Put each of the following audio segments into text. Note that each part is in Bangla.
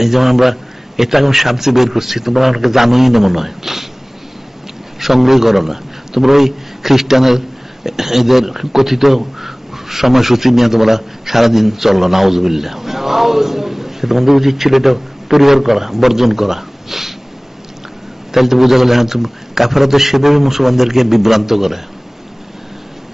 এই যেমন আমরা এটা এখন শামসি বের করছি, তোমরা আমাকে জানোই না মনে হয়। সংগ্রহ করো না। তোমরা ওই খ্রিস্টানের এদের কথিত সময়সূচি নিয়ে তোমরা সারাদিন চলল নাউজবিল্লা তোমাদের উচিত ছিল এটা পরিবার করা, বর্জন করা। তাহলে তো বোঝা গেল হ্যাঁ কাফেরা তো সেভাবে মুসলমানদেরকে বিভ্রান্ত করে।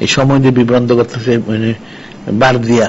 এই সময় দিয়ে বিভ্রান্ত করতেছে মানে বার দিয়া,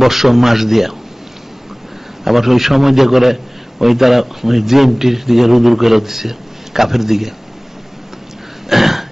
বর্ষ মাস দিয়া। আবার ওই সময় দিয়ে করে ওই তারা ওই জিএমটির দিকে রুদুর করে দিচ্ছে কাফের দিকে।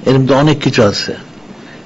এরকম তো অনেক কিছু আছে,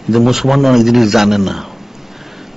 কিন্তু মুসলমান অনেক জিনিস জানে না।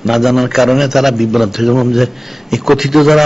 না জানার কারণে তারা বিভ্রান্ত যেমন যে এই কথিত যারা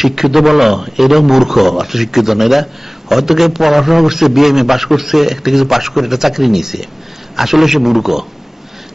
শিক্ষিত বলো, এরাও মূর্খ অত শিক্ষিত না, এরা হয়তো কেউ পড়াশোনা করছে বিএমএ পাশ করছে, একটা কিছু পাশ করে একটা চাকরি নিছে। আসলে সে মূর্খ,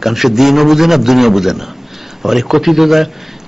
কারণ সে দিনও বুঝে না দুনিয়া বুঝে না। আবার এই কথিত যা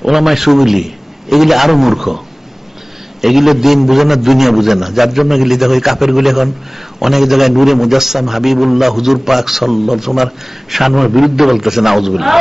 ওলামায় সুগুলি এগুলি আরও মূর্খ। এগুলো দিন বুঝে না, দুনিয়া বুঝে না। যার জন্য এগুলি দেখো কাপের গুলি এখন অনেক জায়গায় নূরে মুজাসসাম, হাবিবুল্লাহ, হুজুর পাক সাল্লাহ তোমার শানুর বিরুদ্ধে বলতেছে, নাউজুবিল্লাহ।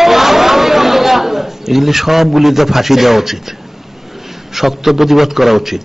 এগুলি সবগুলিতে ফাঁসি দেওয়া উচিত। শক্ত প্রতিবাদ করা উচিত।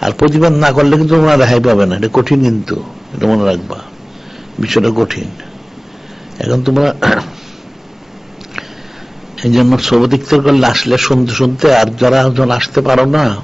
আর প্রতিবাদ না করলে কিন্তু তোমরা রেহাই পাবে না। এটা কঠিন কিন্তু, এটা মনে রাখবা। বিষয়টা কঠিন। এখন তোমরা এই জন্য সোবত ইফতার করলে আসলে শুনতে শুনতে আর যারা যখন আসতে পারো না,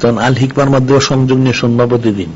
তখন আল হিকমার মাধ্যমে সংযোগ নিয়ে শুনব প্রতিদিন।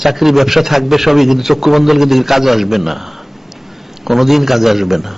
চাকরি ব্যবসা থাকবে সবই, কিন্তু চক্ষু বন্ধ হলে কিন্তু কাজে আসবে না। কোনোদিন কাজে আসবে না।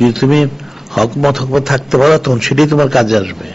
যদি তুমি হকমত হকমত থাকতে পারো, তখন সেটাই তোমার কাজে আসবে।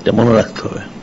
এটা মনে রাখতে হবে।